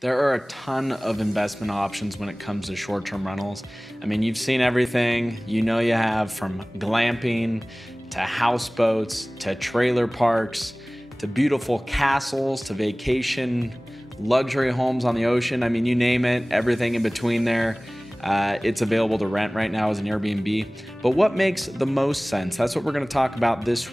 There are a ton of investment options when it comes to short term rentals. I mean, you've seen everything. You know, you have from glamping to houseboats to trailer parks to beautiful castles to vacation luxury homes on the ocean. I mean, you name it, everything in between there. Uh, it's available to rent right now as an Airbnb. But what makes the most sense? That's what we're going to talk about this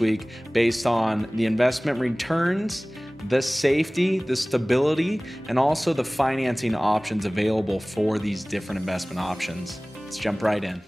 week based on the investment returns, the safety, the stability, and also the financing options available for these different investment options. Let's jump right in.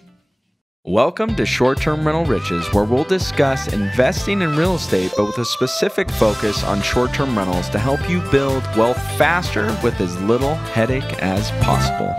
Welcome to Short Term Rental Riches, where we'll discuss investing in real estate, but with a specific focus on short term rentals to help you build wealth faster with as little headache as possible.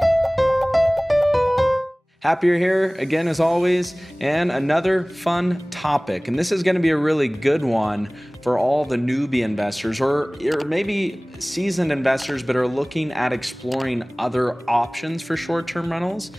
Happy you're here again, as always, and another fun topic. And this is going to be a really good one for all the newbie investors or, or maybe seasoned investors but are looking at exploring other options for short term rentals.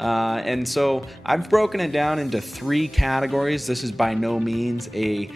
Uh, and so I've broken it down into three categories. This is by no means a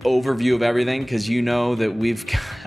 overview of everything because you know that we've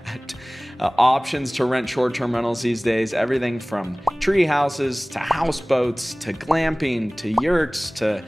uh, options to rent short-term rentals these days. Everything from tree houses to houseboats to glamping to yurts to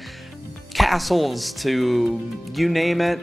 castles to you name it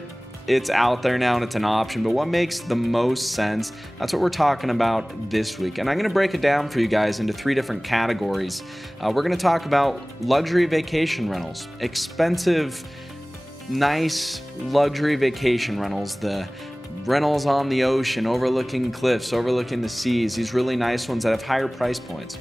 it's out there now and it's an option. But what makes the most sense? That's what we're talking about this week. And I'm going to break it down for you guys into three different categories. Uh, we're going to talk about luxury vacation rentals, expensive, nice luxury vacation rentals, the rentals on the ocean, overlooking cliffs, overlooking the seas, these really nice ones that have higher price points.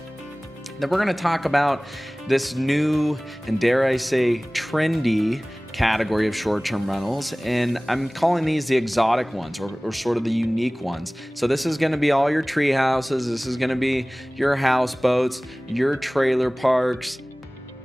Then we're going to talk about this new and dare I say trendy category of short term rentals. And I'm calling these the exotic ones or, or sort of the unique ones. So this is going to be all your tree houses, this is going to be your houseboats, your trailer parks.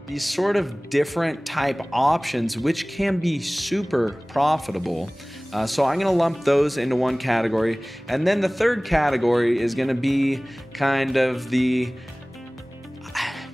These sort of different type options, which can be super profitable. Uh, so I'm going to lump those into one category. And then the third category is going to be kind of the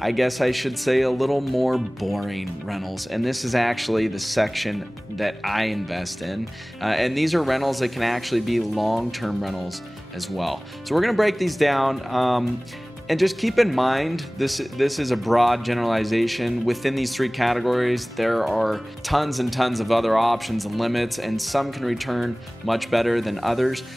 I guess I should say a little more boring rentals. And this is actually the section that I invest in. Uh, and these are rentals that can actually be long term rentals as well. So we're going to break these down. Um, and just keep in mind, this this is a broad generalization. Within these three categories, there are tons and tons of other options and limits, and some can return much better than others.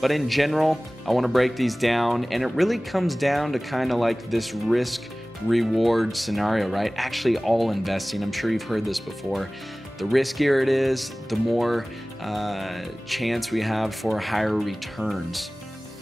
But in general, I want to break these down, and it really comes down to kind of like this risk reward scenario, right? Actually, all investing, I'm sure you've heard this before. The riskier it is, the more uh, chance we have for higher returns,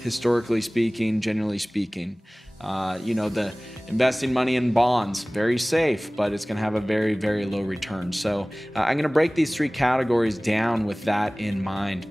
historically speaking, generally speaking. Uh, you know, the investing money in bonds, very safe, but it's going to have a very, very low return. So uh, I'm going to break these three categories down with that in mind.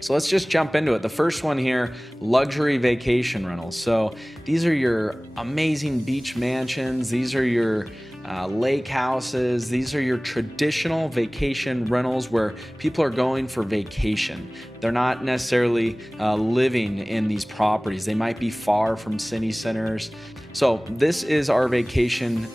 So let's just jump into it. The first one here luxury vacation rentals. So these are your amazing beach mansions, these are your uh, lake houses. These are your traditional vacation rentals where people are going for vacation. They're not necessarily uh, living in these properties, they might be far from city centers. So, this is our vacation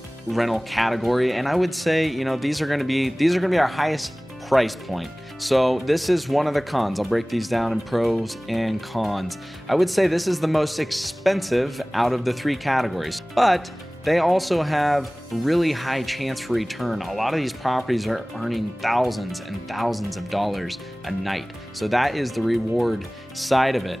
rental category and i would say you know these are to be these are going to be our highest price point so this is one of the cons. I'll break these down in pros and cons. I would say this is the most expensive out of the three categories, but they also have really high chance for return. A lot of these properties are earning thousands and thousands of dollars a night. So that is the reward side of it.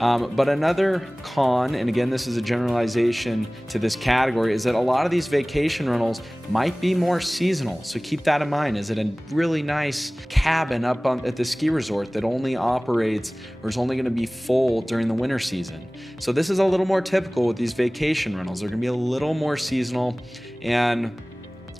Um, but another con, and again, this is a generalization to this category, is that a lot of these vacation rentals might be more seasonal. So keep that in mind. Is it a really nice cabin up on, at the ski resort that only operates or is only going to be full during the winter season? So this is a little more typical with these vacation rentals. They're going to be a little more seasonal, and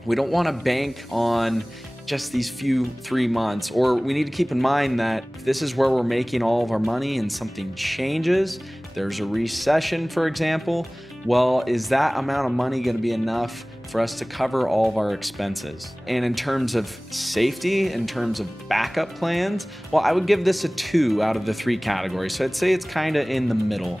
we don't want to bank on just these few three months. Or we need to keep in mind that this is where we're making all of our money and something changes, there's a recession, for example, well, is that amount of money going to be enough for us to cover all of our expenses? And in terms of safety, in terms of backup plans, well, I would give this a two out of the three categories. So I'd say it's kind of in the middle.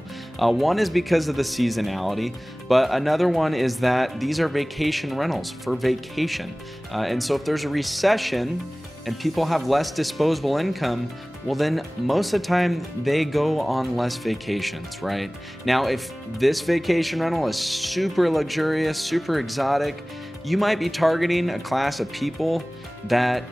Uh, one is because of the seasonality, but another one is that these are vacation rentals for vacation. Uh, and so if there's a recession, and people have less disposable income, well, then most of the time they go on less vacations, right? Now, if this vacation rental is super luxurious, super exotic, you might be targeting a class of people that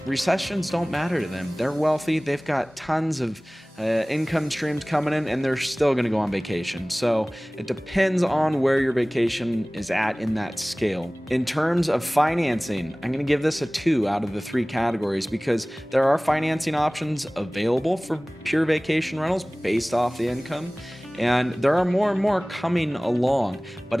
recessions don't matter to them. They're wealthy, they've got tons of uh, income streams coming in, and they're still gonna go on vacation. So it depends on where your vacation is at in that scale. In terms of financing, I'm gonna give this a two out of the three categories because there are financing options available for pure vacation rentals based off the income. And there are more and more coming along, but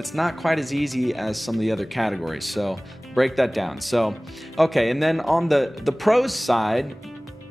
it's not quite as easy as some of the other categories. So break that down. So, okay, and then on the, the pros side,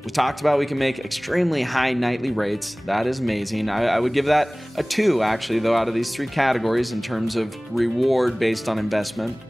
we talked about we can make extremely high nightly rates. That is amazing. I, I, would give that a two, actually, though, out of these three categories in terms of reward based on investment.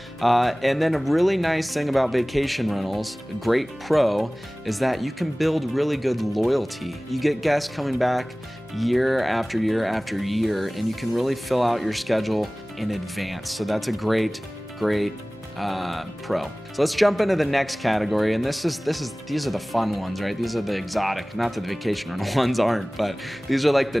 Uh, and then a really nice thing about vacation rentals, a great pro, is that you can build really good loyalty. You get guests coming back year after year after year, and you can really fill out your schedule in advance. So that's a great, great uh, pro. So let's jump into the next category, and this is this is these are the fun ones, right? These are the exotic, not that the vacation rental ones aren't, but these are like the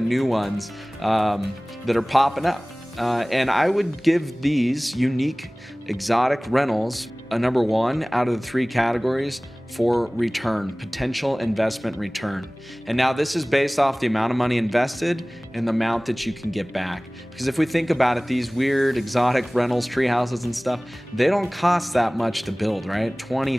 new ones um, that are popping up. Uh, and I would give these unique exotic rentals a number one out of the three categories for return, potential investment return. And now this is based off the amount of money invested and the amount that you can get back. Because if we think about it, these weird exotic rentals, tree houses and stuff, they don't cost that much to build, right? 20,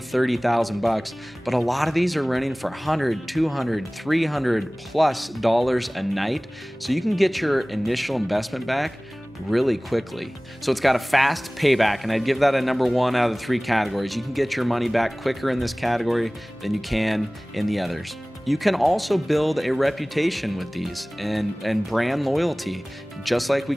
30,000 bucks. But a lot of these are renting for 100, 200, 300 plus dollars a night. So you can get your initial investment back really quickly. So it's got a fast payback, and I'd give that a number one out of the three categories. You can get your money back quicker in this category than you can in the others. You can also build a reputation with these and, and brand loyalty, just like we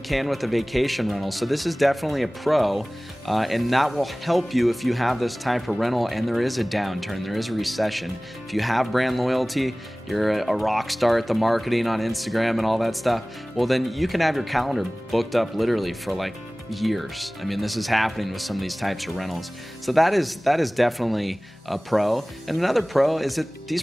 can with a vacation rental. So, this is definitely a pro, uh, and that will help you if you have this type of rental and there is a downturn, there is a recession. If you have brand loyalty, you're a, a rock star at the marketing on Instagram and all that stuff, well, then you can have your calendar booked up literally for like years. I mean, this is happening with some of these types of rentals. So that is that is definitely a pro. And another pro is that these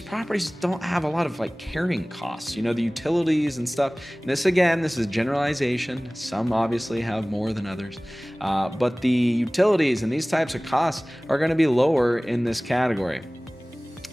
properties don't have a lot of like carrying costs. You know, the utilities and stuff. And this again, this is generalization. Some obviously have more than others, uh, but the utilities and these types of costs are going to be lower in this category.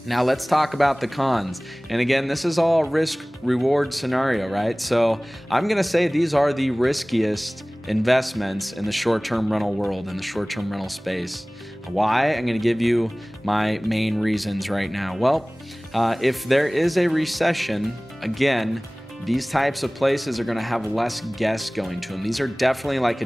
Now let's talk about the cons. And again, this is all risk reward scenario, right? So I'm going to say these are the riskiest investments in the short term rental world, in the short term rental space. Why? I'm going to give you my main reasons right now. Well, uh, if there is a recession, again, these types of places are going to have less guests going to them. These are definitely like a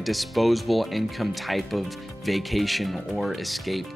disposable income type of vacation or escape.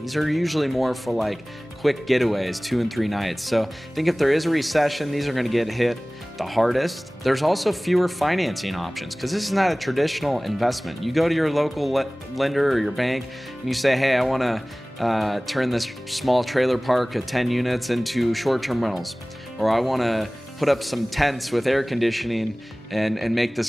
These are usually more for like quick getaways, two and three nights. So I think if there is a recession, these are going to get hit the hardest. There's also fewer financing options because this is not a traditional investment. You go to your local le- lender or your bank and you say, hey, I want to uh, turn this small trailer park of 10 units into short term rentals, or I want to put up some tents with air conditioning and, and make this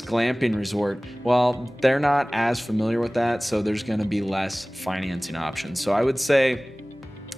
glamping resort. Well, they're not as familiar with that, so there's going to be less financing options. So I would say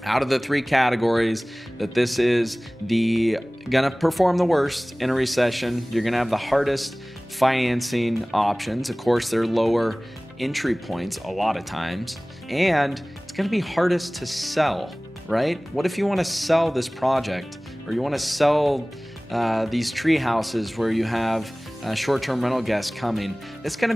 out of the three categories that this is the gonna perform the worst in a recession. You're gonna have the hardest financing options. Of course they're lower entry points a lot of times. And it's gonna be hardest to sell right? What if you want to sell this project or you want to sell uh, these tree houses where you have uh, short-term rental guests coming it's going to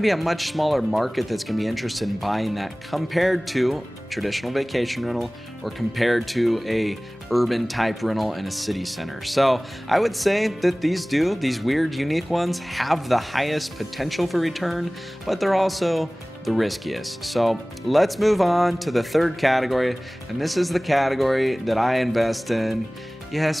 be a much smaller market that's going to be interested in buying that compared to traditional vacation rental or compared to a urban type rental in a city center. So I would say that these do, these weird, unique ones, have the highest potential for return, but they're also the riskiest. So let's move on to the third category, and this is the category that I invest in. Yes,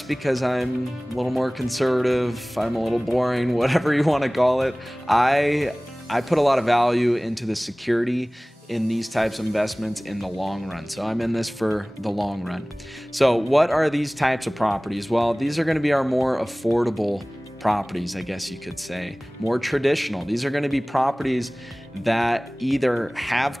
because I'm a little more conservative, I'm a little boring, whatever you want to call it. I I put a lot of value into the security in these types of investments in the long run. So I'm in this for the long run. So what are these types of properties? Well, these are going to be our more affordable properties, I guess you could say, more traditional. These are going to be properties that either have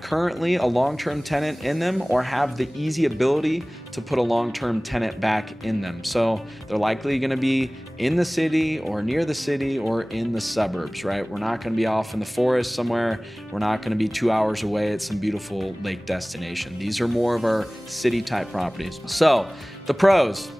currently a long term tenant in them or have the easy ability to put a long term tenant back in them. So they're likely going to be in the city or near the city or in the suburbs, right? We're not going to be off in the forest somewhere. We're not going to be two hours away at some beautiful lake destination. These are more of our city type properties. So the pros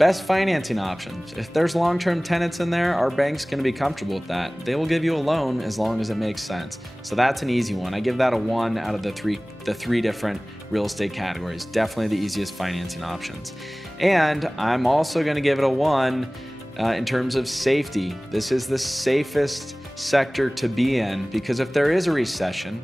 Best financing options. If there's long term tenants in there, our bank's gonna be comfortable with that. They will give you a loan as long as it makes sense. So that's an easy one. I give that a one out of the three, the three different real estate categories. Definitely the easiest financing options. And I'm also gonna give it a one uh, in terms of safety. This is the safest sector to be in because if there is a recession,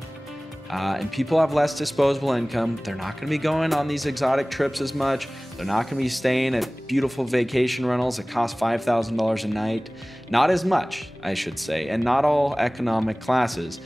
uh, and people have less disposable income. They're not going to be going on these exotic trips as much. They're not going to be staying at beautiful vacation rentals that cost $5,000 a night. Not as much, I should say, and not all economic classes.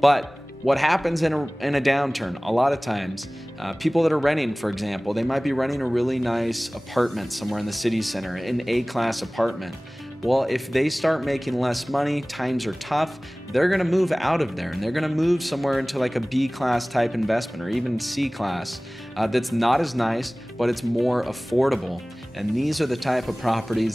But what happens in a, in a downturn, a lot of times, uh, people that are renting, for example, they might be renting a really nice apartment somewhere in the city center, an A class apartment. Well, if they start making less money, times are tough, they're gonna move out of there and they're gonna move somewhere into like a B class type investment or even C class uh, that's not as nice, but it's more affordable. And these are the type of properties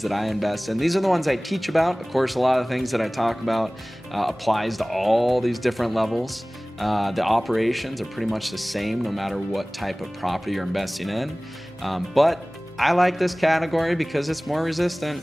that I invest in. These are the ones I teach about. Of course, a lot of things that I talk about uh, applies to all these different levels. Uh, the operations are pretty much the same no matter what type of property you're investing in. Um, but I like this category because it's more resistant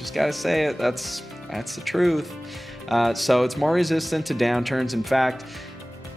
just gotta say it. That's that's the truth. Uh, so it's more resistant to downturns. In fact,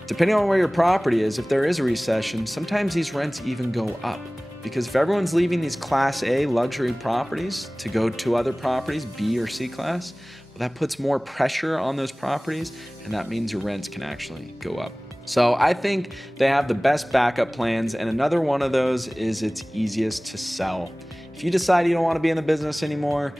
depending on where your property is, if there is a recession, sometimes these rents even go up. Because if everyone's leaving these Class A luxury properties to go to other properties, B or C class, well, that puts more pressure on those properties, and that means your rents can actually go up. So I think they have the best backup plans, and another one of those is it's easiest to sell. If you decide you don't want to be in the business anymore,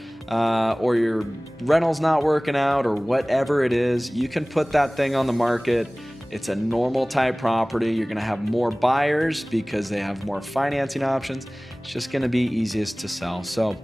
uh, or your rental's not working out, or whatever it is, you can put that thing on the market. It's a normal type property. You're going to have more buyers because they have more financing options. It's just going to be easiest to sell. So,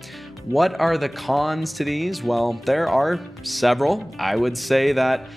what are the cons to these? Well, there are several. I would say that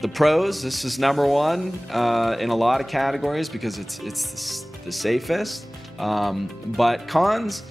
the pros, this is number one uh, in a lot of categories because it's it's the safest. Um, but cons,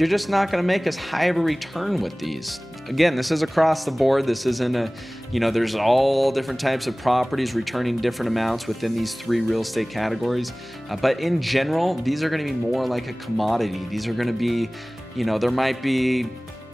you're just not going to make as high of a return with these. Again, this is across the board. This isn't a, you know, there's all different types of properties returning different amounts within these three real estate categories. Uh, but in general, these are going to be more like a commodity. These are going to be, you know, there might be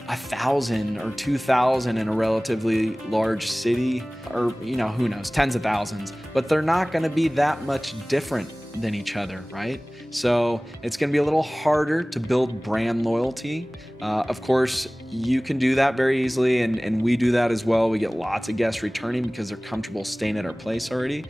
a thousand or two thousand in a relatively large city, or, you know, who knows, tens of thousands, but they're not going to be that much different than each other, right? So it's going to be a little harder to build brand loyalty. Uh, of course, you can do that very easily, and, and we do that as well. We get lots of guests returning because they're comfortable staying at our place already.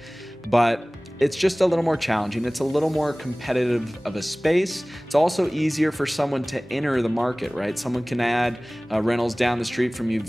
But it's just a little more challenging. It's a little more competitive of a space. It's also easier for someone to enter the market, right? Someone can add uh, rentals down the street from you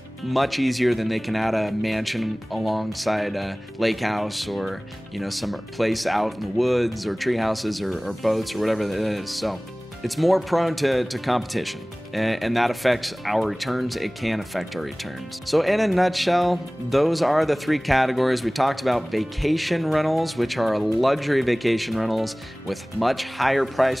much easier than they can add a mansion alongside a lake house or you know some place out in the woods or tree houses or, or boats or whatever that is. So it's more prone to, to competition and that affects our returns. It can affect our returns. So, in a nutshell, those are the three categories. We talked about vacation rentals, which are luxury vacation rentals with much higher price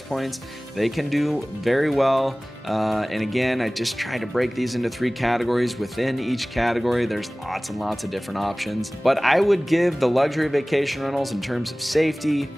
points. They can do very well. Uh, and again, I just try to break these into three categories. Within each category, there's lots and lots of different options. But I would give the luxury vacation rentals in terms of safety,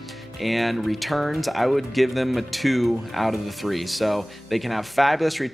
and returns, I would give them a two out of the three. So they can have fabulous returns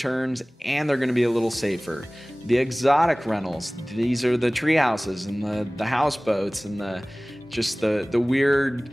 and they're gonna be a little safer. The exotic rentals, these are the tree houses and the, the houseboats and the just the, the weird,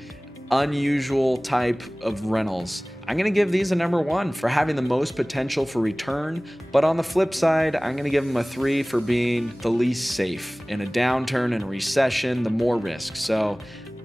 unusual type of rentals. I'm gonna give these a number one for having the most potential for return, but on the flip side, I'm gonna give them a three for being the least safe. In a downturn and a recession, the more risk. So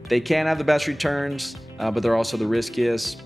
they can have the best returns, uh, but they're also the riskiest.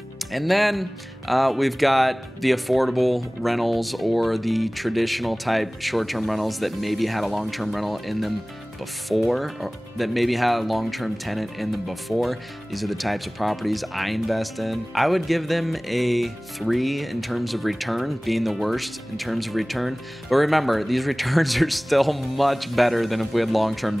And then uh, we've got the affordable rentals or the traditional type short term rentals that maybe had a long term rental in them before or that maybe had a long-term tenant in them before. These are the types of properties I invest in. I would give them a three in terms of return, being the worst in terms of return. But remember, these returns are still much better than if we had long-term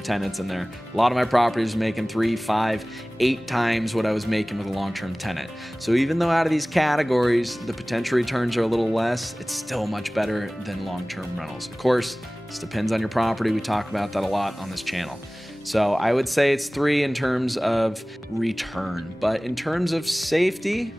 tenants in there. A lot of my properties are making three, five, eight times what I was making with a long-term tenant. So even though out of these categories, the potential returns are a little less, it's still much better than long-term rentals. Of course, depends on your property. We talk about that a lot on this channel. So I would say it's three in terms of return, but in terms of safety,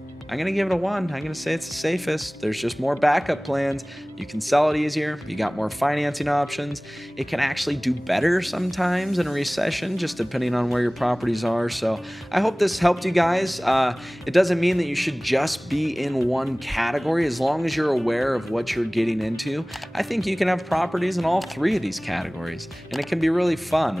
I'm gonna give it a one. I'm gonna say it's the safest. There's just more backup plans. You can sell it easier. You got more financing options. It can actually do better sometimes in a recession, just depending on where your properties are. So I hope this helped you guys. Uh, it doesn't mean that you should just be in one category. As long as you're aware of what you're getting into, I think you can have properties in all three of these categories, and it can be really fun,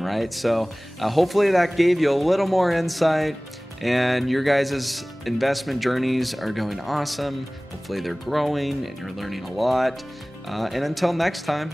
right? So uh, hopefully that gave you a little more insight and your guys' investment journeys are going awesome. Hopefully, they're growing and you're learning a lot. Uh, and until next time,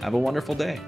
have a wonderful day.